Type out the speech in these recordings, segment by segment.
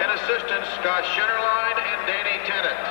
and assistants Scott Schinnerlein and Danny Tennant.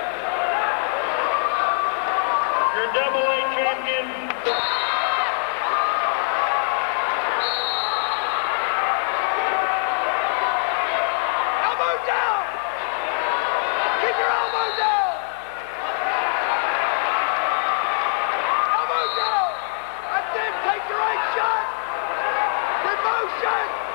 Your double A champion.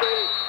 Brady.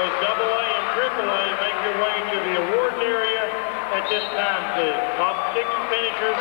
Those double A and triple A make your way to the awards area at this time, please. Top six finishers,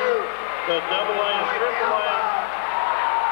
the double A and triple A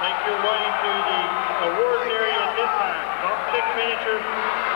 make your way to the awards area at this time. Top six finishers,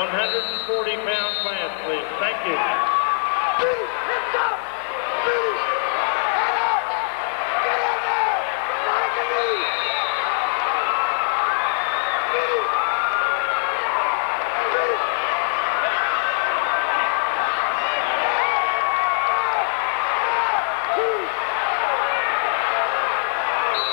140 pound class, please. Thank you. Let's go!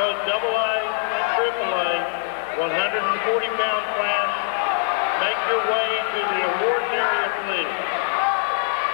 both double A and triple A 140-pound class make your way to the awards area, please.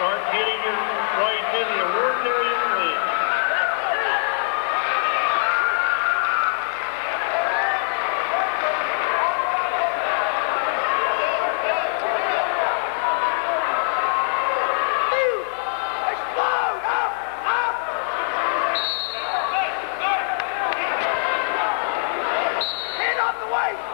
Start getting your way to the awards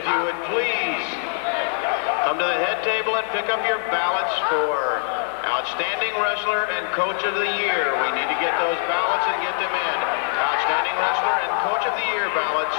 if you would please come to the head table and pick up your ballots for Outstanding Wrestler and Coach of the Year. We need to get those ballots and get them in. Outstanding Wrestler and Coach of the Year ballots.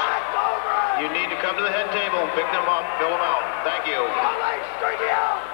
You need to come to the head table and pick them up, fill them out. Thank you. Don't let him string you out.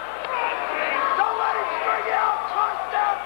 Don't let him string you out. Trust him.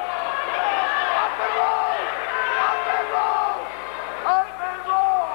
Up and roll. Up and roll. Up and roll.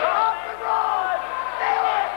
Up and roll. Nail it.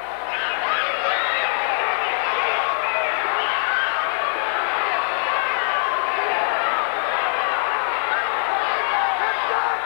Hip shot.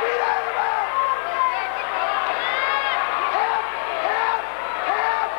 Beat out of the mouth. Hip, hip, hip.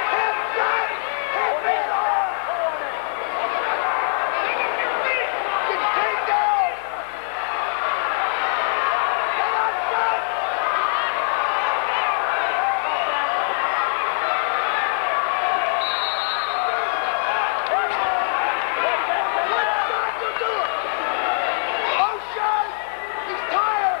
He's tired!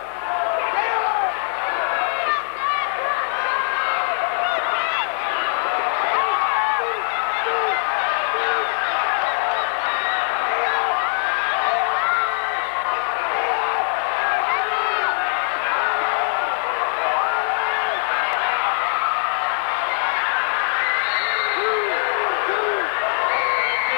Nail it!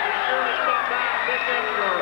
Be sure to stop by and pick up your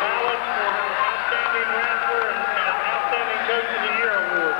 ballots for Outstanding Wrestler and and Outstanding Coach of the Year award.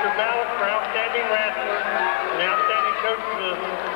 Get your for Outstanding Wrestler and Outstanding Coach of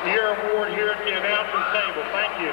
the Year award here at the announcer's table. Thank you.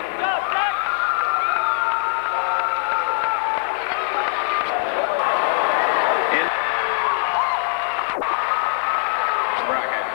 In bracket.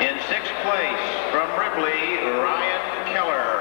In sixth place from Ripley, Ryan Keller.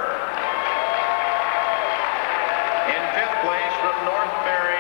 In fifth place from North Marion,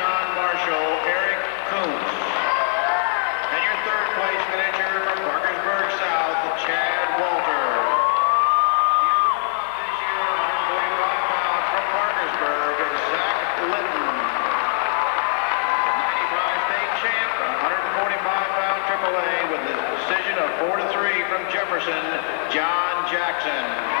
Jefferson, John Jackson.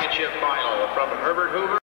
Championship final from Herbert Hoover.